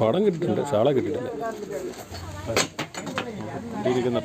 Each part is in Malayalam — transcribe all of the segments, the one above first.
പടം കിട്ടിയിട്ടുണ്ട് ചാള കിട്ടിയിട്ടുണ്ട്.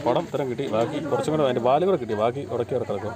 പടം ഇത്രയും കിട്ടി. ബാക്കി കുറച്ചും കൂടെ അതിന്റെ വാൽ കിട്ടി. ബാക്കി ഉടക്കി ഇറക്കിറക്കും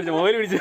ഒന്നും മൊബൈൽ പിടിച്ച്?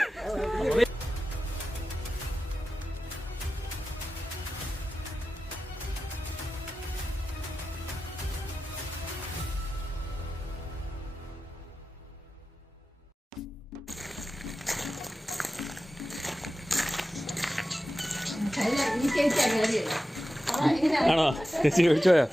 ആണോ? ചേച്ചി ചോദിച്ചോയോ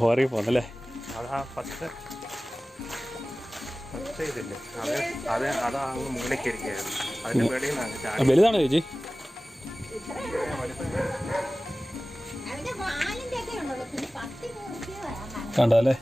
ഹോറി പോന്നല്ലേ? അതാ ഫസ്റ്റ്. വലുതാണോ ചേച്ചി? കണ്ടല്ലേ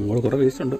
മോൾ കുറേ വേസ്റ്റ് ഉണ്ട്.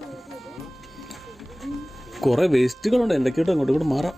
കുറേ വേസ്റ്റുകളുണ്ട്. എന്തൊക്കെയോട്ട് അങ്ങോട്ടും ഇങ്ങോട്ട് മാറാം.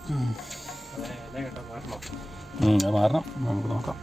മാറണം. നമുക്ക് നോക്കാം.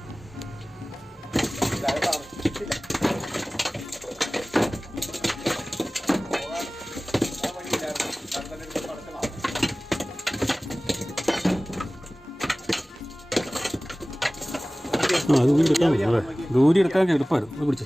ആ ദൂരി എടുക്കാൻ അതെ ദൂരി എടുക്കാൻ എടുപ്പായിരുന്നു പിടിച്ചേ.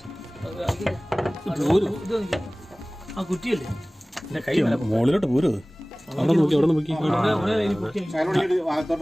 മുകളിലോട്ട് പോരും അത് അവിടെ നോക്കി അവിടെ നോക്കി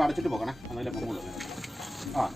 അടച്ചിട്ട് പോകണേ ആ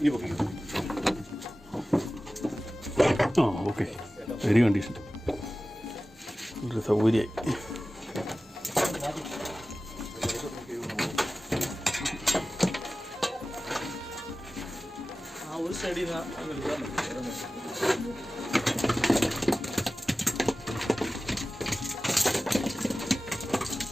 ആ ഓക്കെ വെരി കണ്ടീഷൻ ഒരു സൗകര്യമായി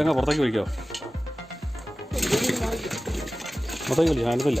തേങ്ങ പുറത്തേക്ക് വിളിക്കോ പുറത്തേക്ക് വിളിക്കാം അതിനകത്തില്ല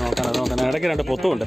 നോക്കാൻ അത് നോക്കാൻ. ഇടയ്ക്ക് രണ്ട് പൊത്തുണ്ട്.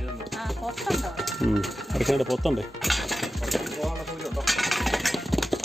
ഇടയ്ക്ക് രണ്ട് പൊത്തുണ്ട്.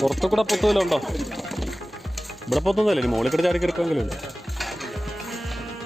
പുറത്തു കൂടെ പൊത്തുമല്ലോ ഉണ്ടോ? ഇവിടെ പൊത്തൊന്നുമല്ലേ ഇനി മുകളിൽ കൂടെ ചാടി കിടക്കുമെങ്കിലും ഉണ്ട്.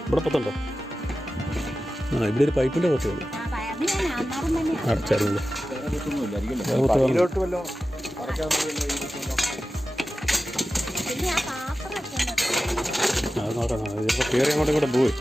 ഇവിടെ പൊത്തുണ്ടോ. ആ ഇവിടെ ഒരു പൈപ്പിന്റെ പൊത്തുള്ളൂ അടച്ചായിരുന്നു അത് നോക്കാം ചിലപ്പോൾ കയറി അങ്ങോട്ടും കൂടെ പോയി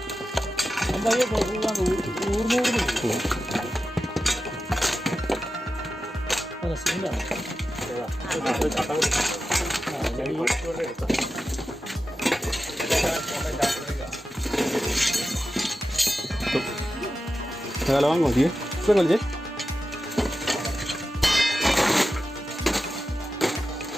ഹലോ മതിയേ ഇത്ര കളിച്ചേ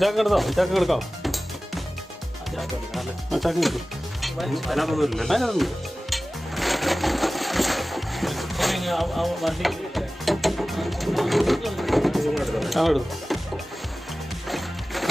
ചാക്ക് എടുത്തോ? ചാക്ക് എടുക്കാം? ആ ചാക്ക് എടുക്കും. ആ എടുത്തു.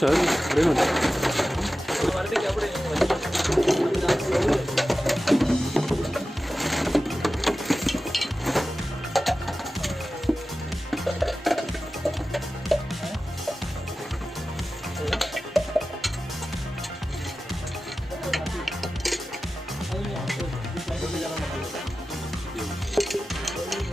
ചാക്ക് ഇവിടെയും ഉണ്ട്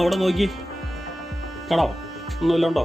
അവിടെ നോക്കി. കടോ. ഒന്നുമില്ല ഉണ്ടോ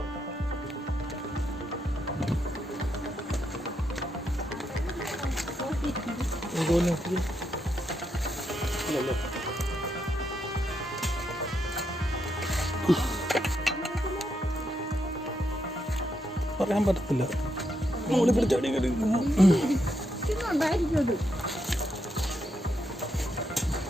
പറയാൻ പറ്റത്തില്ല. പിടിച്ചടി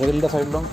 റെയിലിന്റെ സൈഡിലും.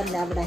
വിടവുണ്ടല്ലോ അവിടെ.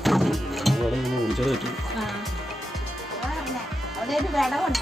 അവിടെ ഒരു വിടവുണ്ട്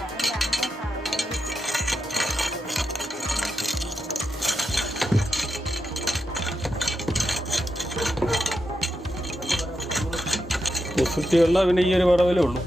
പിന്നെ ഈ ഒരു പടവിലേ ഉള്ളൂ.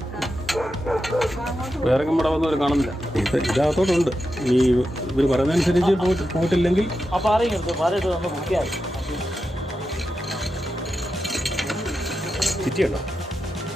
വേറെ വിടവൊന്നും അവർ കാണുന്നില്ല. ഇത് ഇതിനകത്തോട്ടുണ്ട്. ഈ ഇവർ പറയുന്നതനുസരിച്ച് പോയിട്ട് പോയിട്ടില്ലെങ്കിൽ ചിറ്റിയുണ്ടോ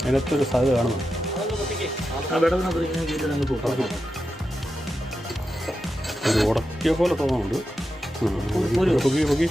അതിനകത്തൊരു സാധ്യത കാണുന്നു ഒരു ഉടക്കിയ പോലെ തോന്നുന്നുണ്ട്. പുകി പൊക്കി പൊക്കി.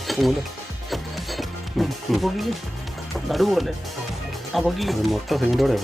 പോകില്ല അത് മൊത്തം സിമെന്റോടെ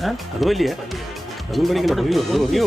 ഏ അത് വലിയ? അതും പഠിക്കണ്ട. പൊതിയോ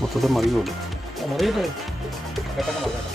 മൊത്തത്തെ മറിയുള്ളൂ ആ, മറിയട്ടെ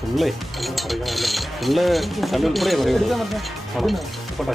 ഫുള്ളേ ഫുള്ള് കല്ലുൾപ്പെടെ പറയുള്ളൂ. കല്ലുൾപ്പെടെ.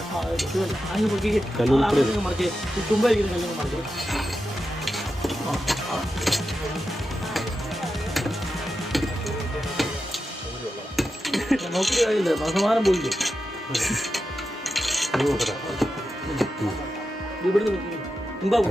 കാര്യമില്ല ബഹുമാനം പോയില്ലേ.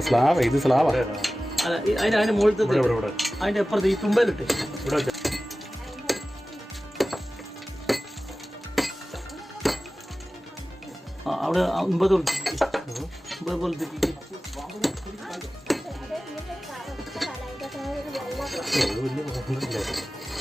സ്ലാവ ഇത് സ്ലാവ അല്ല അതിന്റെ മുകളിലത്തെ അതിന്റെ അപ്പുറത്ത് ഈ തുമ്പയിലിട്ട് ആ അവിടെ അമ്പത് അമ്പത് പോലത്തെ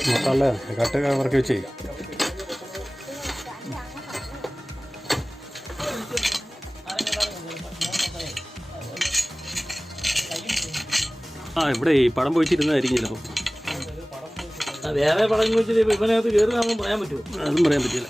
മസാല കട്ട് വർക്ക് വെച്ച്. ആ ഇവിടെ ഈ പടം പോയിച്ചിരുന്നതായിരിക്കും ചിലപ്പോൾ ആ, വേറെ പടം വെച്ചിട്ട് ഇവനകത്ത് കയറി നമ്മൾ പറയാൻ പറ്റുമോ? അതും പറയാൻ പറ്റില്ല.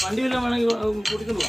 വണ്ടി വല്ലതും വേണമെങ്കിൽ കൂട്ടിക്കൊണ്ടു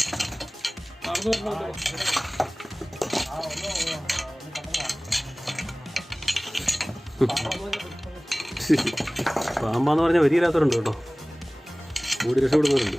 നടന്നു. പാമ്പാന്ന് പറഞ്ഞാൽ വരിയില്ലാത്തവരുണ്ട് കേട്ടോ. കൂടി രക്ഷപ്പെടുന്നവരുണ്ട്.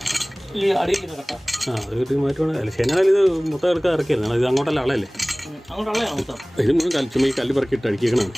ആ അത് കിട്ടി മാറ്റുവാണെങ്കിൽ അല്ല ഇത് മൊത്തം ഇറക്കാൻ ഇറക്കിയിരുന്നു ഇത് അങ്ങോട്ടല്ല ആളല്ലേ? മൊത്തം. ഇത് മുഴുവൻ കല്ല് ചുമ്മാ ഈ കല്ല് പറക്കിയിട്ട് അടിക്കണം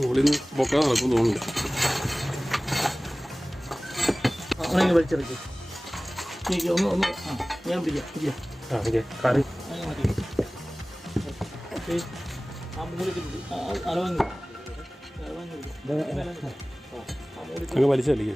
മുകളിൽ നിന്ന് പൊക്കാൻ നടക്കും തോന്നുന്നു വലിച്ചിറക്കി. ഒന്ന് ഒന്ന് ആ ഞാൻ പിടിക്കാം പിടിക്കാം. ആ ഓക്കെ കറി ആ അലവങ്ങ്. അങ്ങ് വലിച്ചല്ലേ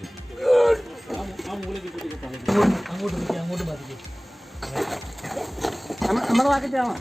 നമ്മുടെ വാക്കിട്ടാണോ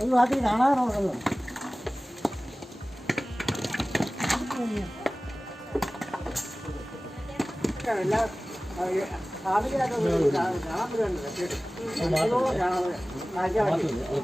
ഒന്ന് വാക്കിൽ കാണാറുണ്ടല്ലോ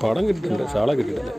പടം കിട്ടിയിട്ടുണ്ട് ശാള കിട്ടിയിട്ടില്ല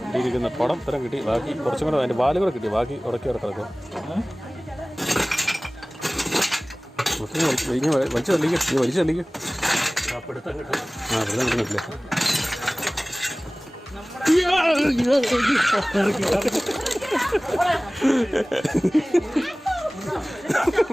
കിട്ടിയിരിക്കുന്ന പടം ഇത്തരം കിട്ടി. ബാക്കി കുറച്ചും കൂടെ അതിന്റെ വാലുകൾ കിട്ടി. ബാക്കി ഉടക്കി അവിടെ കിടക്കും മൊത്തം വലിച്ച് തള്ളിക്കും നീ വലിച്ചു തള്ളിക്കും ആ പിടുത്തം കിട്ടുന്നില്ലേ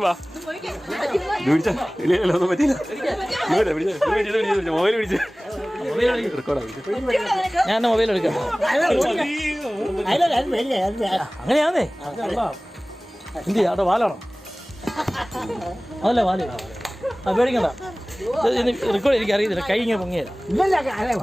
വാ. ഇത് പിടിച്ചാ? ഇല്ല, ഇല്ല, ഒന്നും പറ്റിയില്ല. പിടിച്ചാ, മൊബൈൽ പിടിച്ച്. ഞാൻ മൊബൈൽ എടുക്കാം. അങ്ങനെയാന്നേ. എന്ത് ചെയ്യാ? അവിടെ വാലാണോ? അതല്ലേ വാൽ? ആ പേടിക്കണ്ട. റെക്കോർഡ് എനിക്ക് അറിയത്തില്ല കൈ ഇങ്ങനെ പൊങ്ങിയല്ല അതെ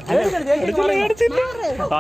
പേടിക്കണ്ട ചേച്ചി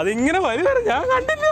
അതിങ്ങനെ വരുവാണ് ഞാൻ കണ്ടില്ല.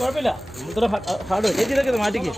കുഴപ്പമില്ല. ഇത്ര ഹാർഡ് ചേച്ചി ഇതൊക്കെ മാറ്റിക്കേ.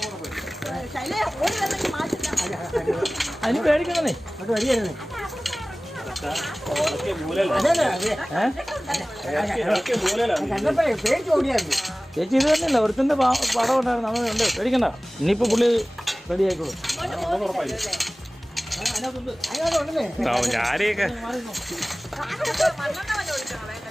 അതിന് പേടിക്കണേ അത് വരികയായിരുന്നേ അതല്ല കണ്ടപ്പോഴേ പേടിച്ച് ഓടിയായിരുന്നു ചേച്ചി ഇത് തന്നെയല്ല ഒരുത്തിന്റെ പടം ഉണ്ടായിരുന്നു. ഉണ്ട്. പേടിക്കണ്ട. ഇനിയിപ്പോ പുള്ളി റെഡി ആയിക്കോളൂ. ഞാനേക്കെ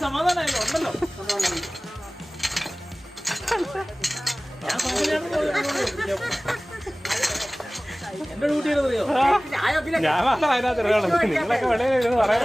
സമാധാനമായല്ലോ ഉണ്ടല്ലോ. ഞാൻ എന്റെ അറിയോ ഞാൻ മാത്രം അതിനകത്ത് ഇറങ്ങണം നിങ്ങളൊക്കെ വെളിയിൽ ഇരുന്ന് പറയാം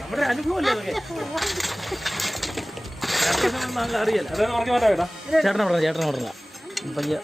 നമ്മുടെ അനുഭവമല്ലേ അറിയാലോ ചേട്ടനെ പറഞ്ഞ ചേട്ടനെ പറഞ്ഞ പയ്യ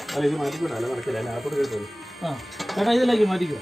അല്ല ചേട്ടാ ഇതിലേക്ക് മാറ്റിക്കോ.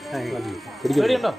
പേടിയുണ്ടോ?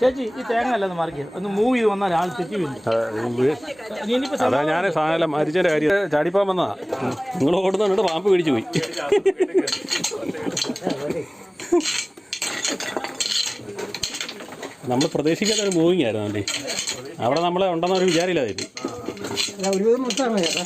ചേച്ചി ഈ തേങ്ങ അല്ലെന്ന് മാറിക്കുക ഒന്ന് മൂവ് ചെയ്ത് വന്നാൽ ആൾ തെറ്റി വീഴും ഇനിയിപ്പോ അതാ ഞാൻ സാധനം മരിച്ചതിന്റെ കാര്യം. ചാടിപ്പാൻ വന്നതാ. നിങ്ങൾ ഓടുന്നുണ്ട് പാമ്പ് പിടിച്ചു പോയി. നമ്മൾ പ്രതീക്ഷിക്കാത്ത ഒരു മൂവിങ് ആയിരുന്നു അല്ലേ? അവിടെ നമ്മളെ ഉണ്ടെന്ന് ഒരു വിചാരമില്ലാതായി അല്ല, ഒരു വിധം മൊത്തമാണ് ചേട്ടാ.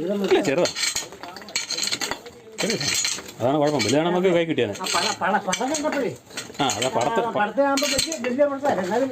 ഇല്ല ചെറുതാ. ചെറിയ. അതാണ് കുഴപ്പം. വലുതാണ് നമുക്ക് കൈ കിട്ടിയാണ് ആ പട പട പടം കണ്ടപ്പോഴേ. ആ അതാ പടത്ത് വലിയ വലിയ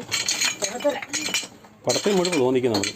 പടത്തിൽ മുഴുവൻ തോന്നിക്കും നമ്മൾ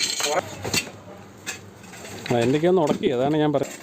ആ എന്തൊക്കെയൊന്ന് ഉടക്കി അതാണ് ഞാൻ പറയുന്നത്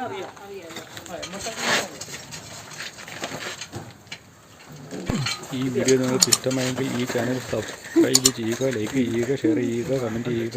അറിയാം ഈ വീഡിയോ നിങ്ങൾക്ക് ഇഷ്ടമായെങ്കിൽ ഈ ചാനൽ സബ്സ്ക്രൈബ് ചെയ്യുക ലൈക്ക് ചെയ്യുക ഷെയർ ചെയ്യുക കമന്റ് ചെയ്യുക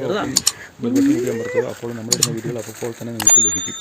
ബെൽബട്ടൺ കൂടി അമർത്തുക അപ്പോൾ നമ്മുടെ വീഡിയോകൾ അപ്പോൾ തന്നെ നിങ്ങൾക്ക് ലഭിക്കും.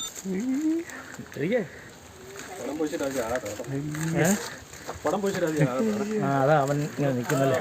അതാ അവൻ ഇങ്ങനെ നിൽക്കുന്നല്ലേ.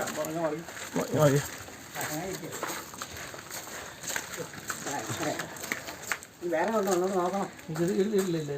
വേറെ നോക്കണം. ഇല്ല ഇല്ല ഇല്ല.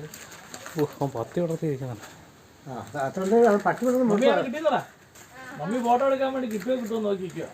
ഓ പത്തി വളർത്തിയിരിക്കുന്നുണ്ട്. ആ അതുകൊണ്ട് അത് പട്ടി കൊടുത്ത് മമ്മി ഫോട്ടോ എടുക്കാൻ വേണ്ടി കിട്ടുമോ കിട്ടുമോ നോക്കിക്കോ.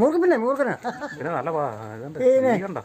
മൂർഖൻ പിന്നെ മൂർഖനാ? പിന്നെ നല്ല കണ്ടാ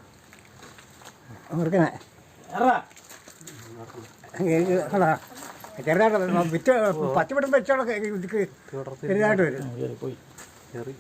ചെറുതായിട്ട് വിറ്റ് പച്ചപ്പിടും വെച്ചോളൊക്കെ ഇതിക്ക് ചെറുതായിട്ട് വരും. കേറി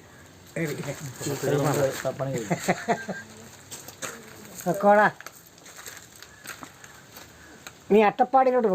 നീ അട്ടപ്പാടിയിലോട്ട്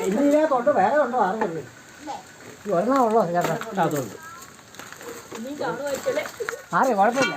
ഇനി ഇതിനകത്തുണ്ട് വേറെ ഉണ്ടോ ഈ ഒരെണ്ണം ഉള്ളോ ചേട്ടാ? അതുകൊണ്ട് ആരെ കുഴപ്പമില്ല.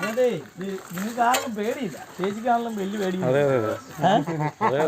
പേടിയില്ല. ചേച്ചിക്കാണെങ്കിലും വലിയ പേടിയില്ല?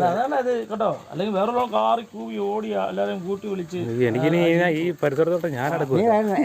അതാണ് അത് കേട്ടോ. അല്ലെങ്കിൽ വേറെ കാറി കൂവി ഓടി എല്ലാവരും കൂട്ടി വിളിച്ച് എനിക്കിനി ഈ- ഈ പരിസരത്തോട്ട് ഞാൻ വരുന്നേ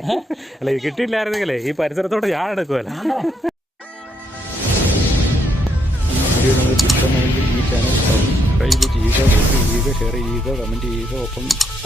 അല്ല കിട്ടിയില്ലായിരുന്നെങ്കിലേ ഈ പരിസരത്തോട്ട് ഞാൻ എടുക്കുമല്ലോ ഇഷ്ടമായെങ്കിൽ ഈ ചാനൽ സബ്സ്ക്രൈബ് ചെയ്യുക ലൈക്ക് ചെയ്യുക ഷെയർ ചെയ്യുക കമന്റ് ചെയ്യുക ഒപ്പം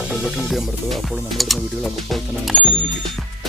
ബെൽബട്ടൺ കൂടി അമർത്തുക അപ്പോൾ നമ്മളിടുന്ന വീഡിയോകൾ അപ്പോൾ തന്നെ നിങ്ങൾക്ക് ലഭിക്കും.